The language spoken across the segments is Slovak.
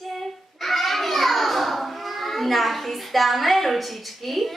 cvičíte? Áno! Nachystáme ručičky.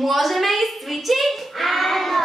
Môžeme ísť cvičiť? Áno!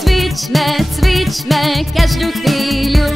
Cvičme, cvičme každú chvíľu,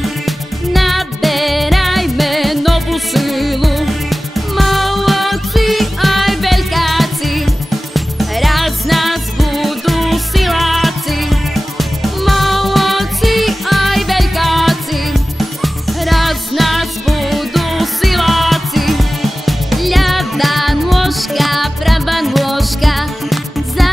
naberajme novú sílu.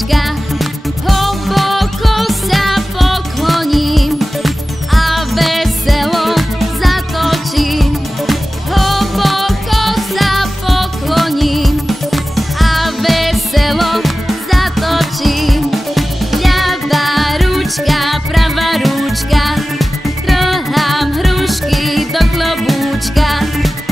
Si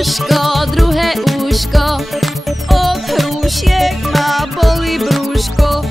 Uško, druhé uško, od hrušiek ma boli brúško.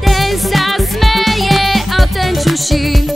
Ten sa smeje a ten čuší,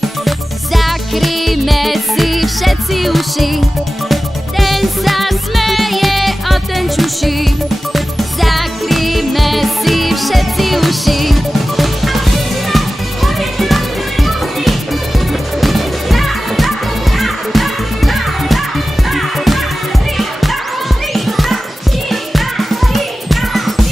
zakryjme si všetci uši.